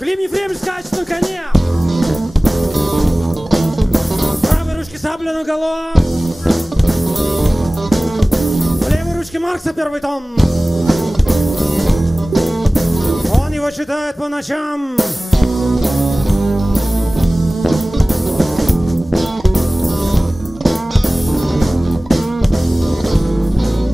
Клим Ефремович скачет на коне. Правой ручке сабля на голо. В левой ручке Маркса первый том. Он его читает по ночам.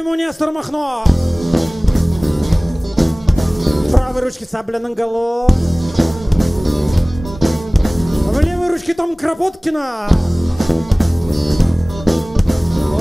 Ему Нестор Махно. Правой ручке сабля на голо. В левой ручке Том Кропоткина.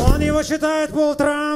Он его читает по утрам.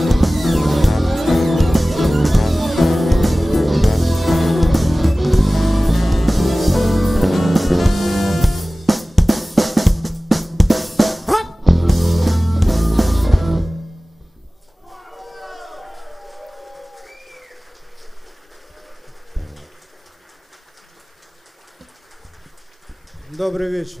Добрый вечер.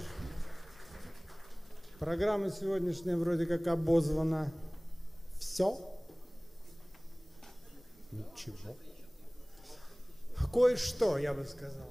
Программа сегодняшняя вроде как обозвана «Все». Ничего. Кое-что, я бы сказал.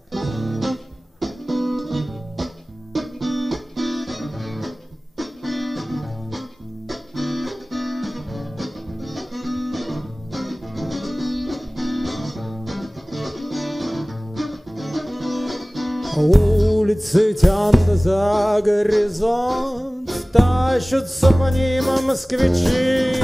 Улицы тянут за горизонт, Тащатся по ним москвичи.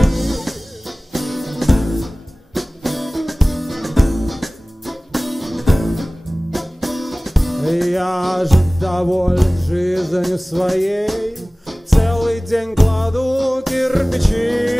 Я же доволен жизнью своей, Целый день кладу кирпичи.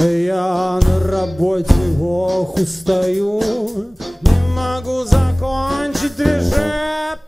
Я работе ох устаю, не могу закончить движение.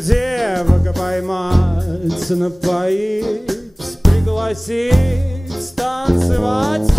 Девок поймать, напоить, пригласить танцевать.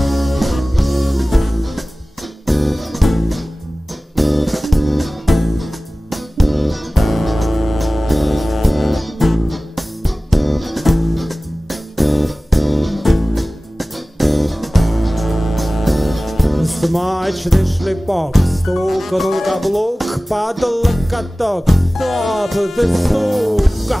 Смачный шлепок, стукнул каблук, падал каток, топ ты сука.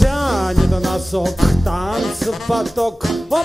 Тянет носок, танцы поток, оп,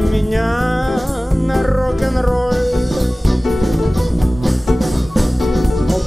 меня на рок-н-ролл.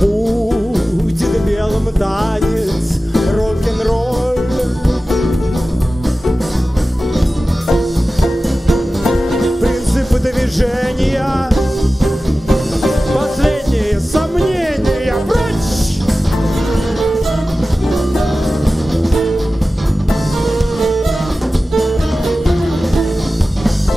Будет белым танец,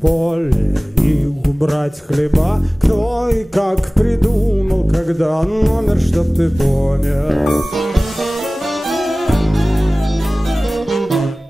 поле и убрать хлеба. Кто и как придумал, когда номер, чтоб ты понял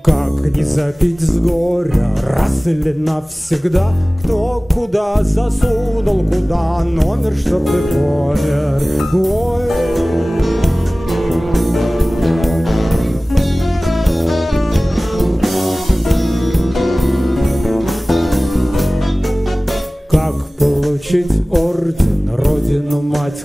Как не запить с горя раз или навсегда. Кто куда засунул, куда номер, чтоб ты помер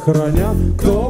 храня Кто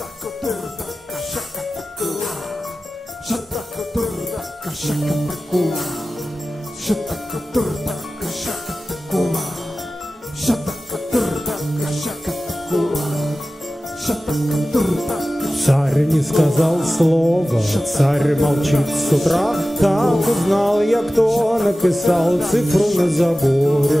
цифру на заборе.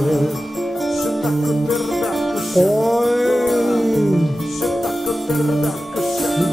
Ой,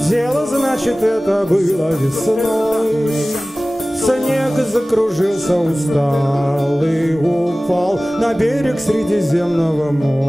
дело, значит, это было весной. Снег закружился устал и упал на берег Средиземного моря.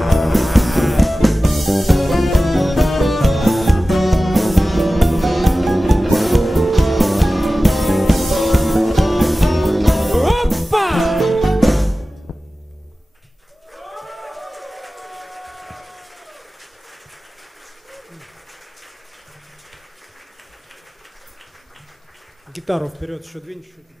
Гитару вперед еще двинь чуть-чуть.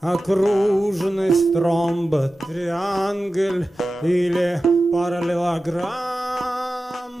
Окружность, ромба, триангель или параллелограмм.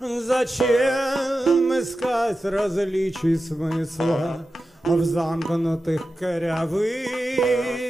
Зачем искать различий смысла в замкнутых корявых?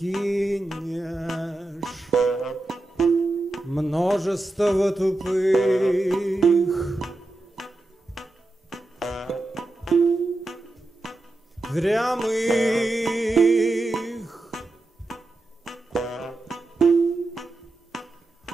Кинешь? Множество тупых прямых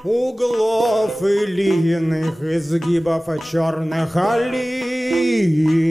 углов и линих изгибов черных линий.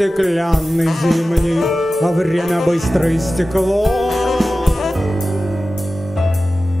Стеклянный зимний, а время быстро истекло.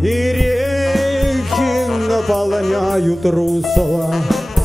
И реки наполняют русло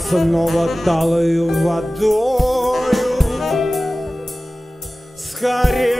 снова талою водою. Скорее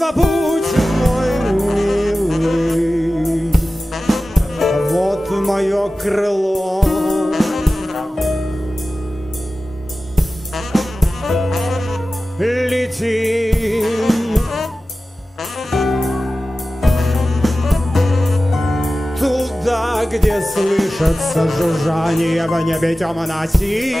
слышится жужжание в небе темно-синем.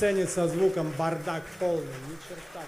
Сцене со звуком бардак полный, ни черта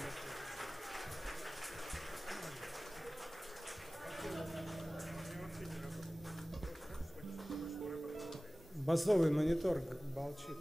не Басовый монитор молчит.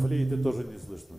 Флейты тоже не слышно.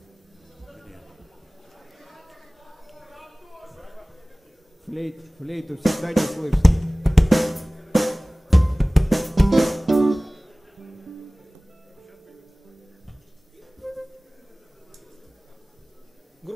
Флейт, флейту всегда не слышно.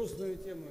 Грустную тему.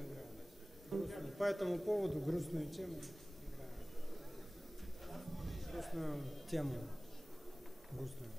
Грустную. По этому поводу грустную тему играем. Грустную тему. Грустную.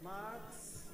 Макс.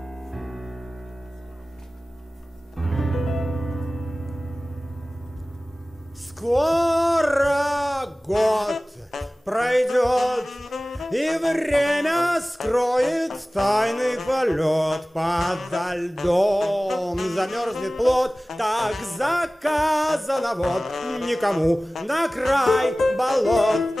Время скроет тайный полет. Подо льдом замерзнет плод, так заказано вот никому на край болот.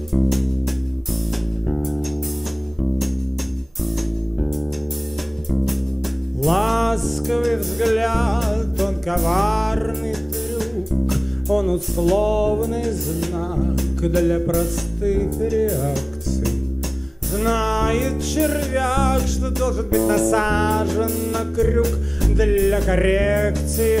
Взгляд, он коварный трюк, он условный знак для простых реакций. Знает червяк, что должен быть насажен на крюк для коррекции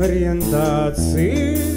ориентации.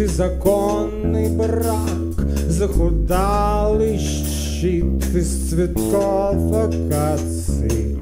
Стыд и законный брак Захудалый щит из цветков акации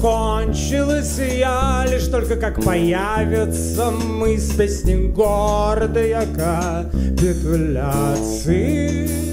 Кончилась я лишь только как появится мы с песней гордой капитуляции.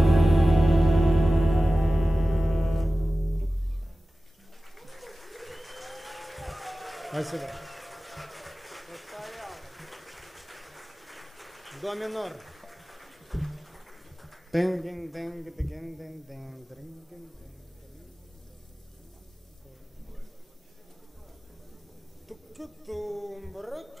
Boom, bruk,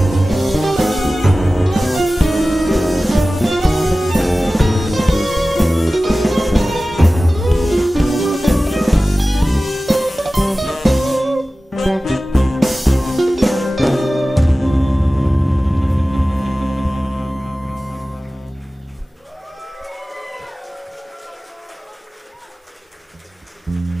Mm-hmm.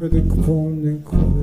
They come, they.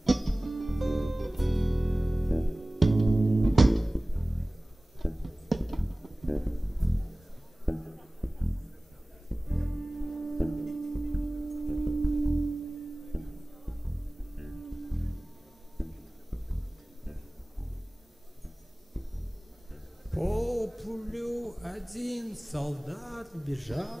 солдат бежал,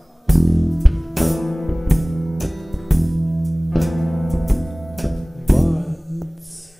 Бац,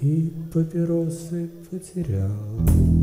и папиросы потерял.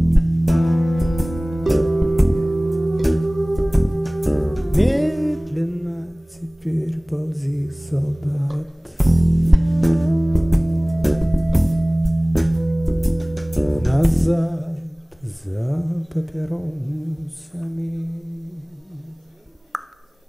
papieros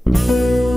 a.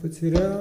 потерял.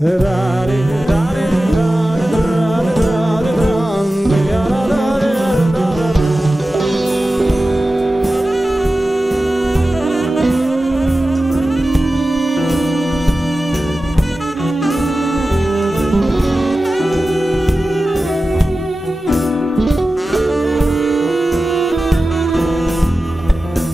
that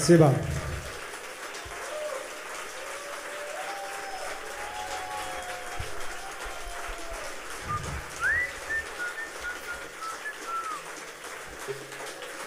Спасибо.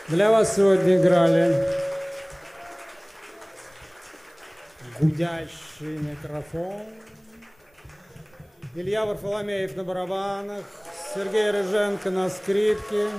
Для вас сегодня играли гудящий микрофон, Илья Варфоломеев на барабанах, Сергей Рыженко на скрипке,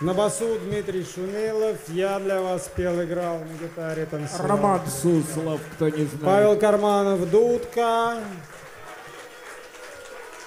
на басу Дмитрий Шумилов, я для вас пел, играл на гитаре, танцевал. Роман Суслов, кто не знает. Павел Карманов, дудка,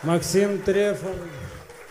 Максим Трефов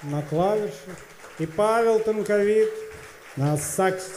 на клавишах и Павел Тонковит на сакс.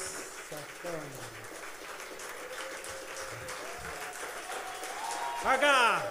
Пока!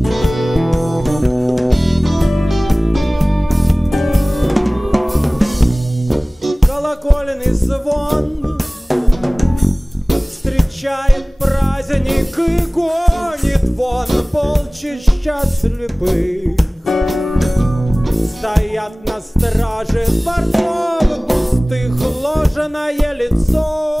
стоят на страже дворцов Густых ложеное лицо.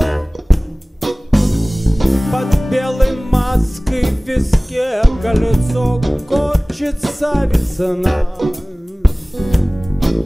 Под белой маской в виске колесо Корчится весна.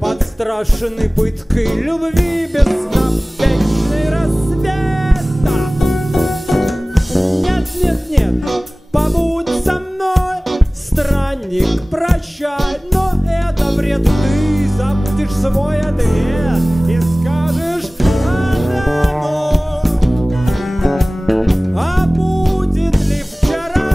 Под страшной пыткой любви без сна Вечный рассвет. Нет, нет, нет. запрет, ты забудешь свой ответ и скажешь.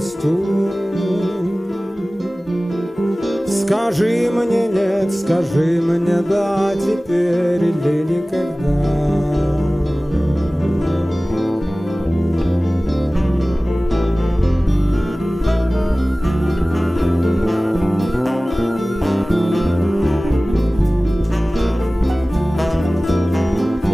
To.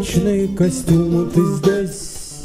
Праздничный костюм, ты здесь?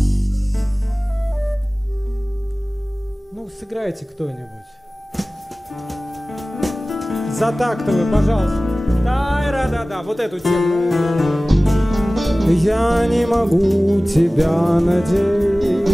Ну, сыграйте кто-нибудь. За тактовый, пожалуйста. Да, да, да, вот эту тему. Я не могу тебя надеть.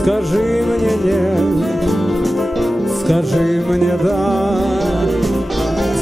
Скажи мне нет, скажи мне да,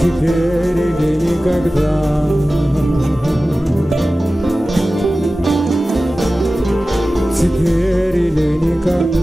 теперь или никогда. Теперь или никогда.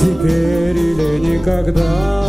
Теперь или никогда.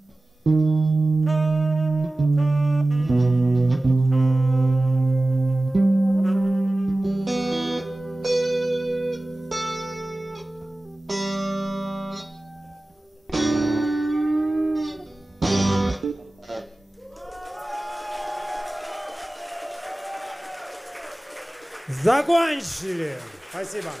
Спасибо.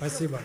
Спасибо.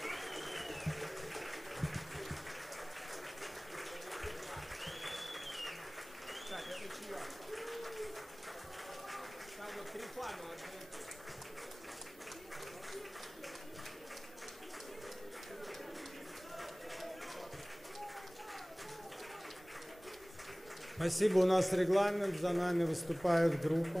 Спасибо, у нас регламент, за нами выступает группа.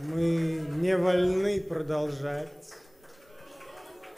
Мы не вольны продолжать.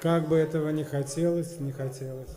Как бы этого не хотелось, не хотелось.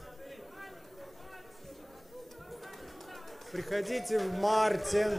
Приходите в марте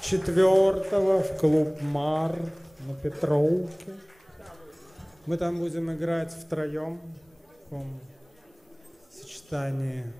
4 в клуб Мар на Петровке. Мы там будем играть втроем в сочетании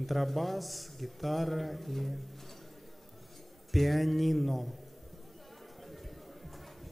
контрабас, гитара и пианино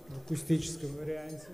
в акустическом варианте.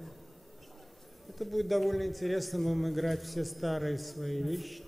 Это будет довольно интересно, будем играть все старые свои вещи.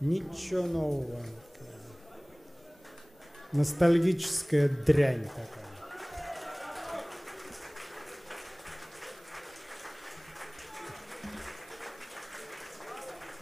Ничего нового. Ностальгическая дрянь такая.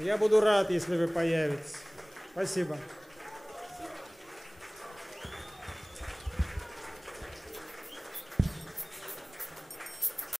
Я буду рад, если вы появитесь. Спасибо.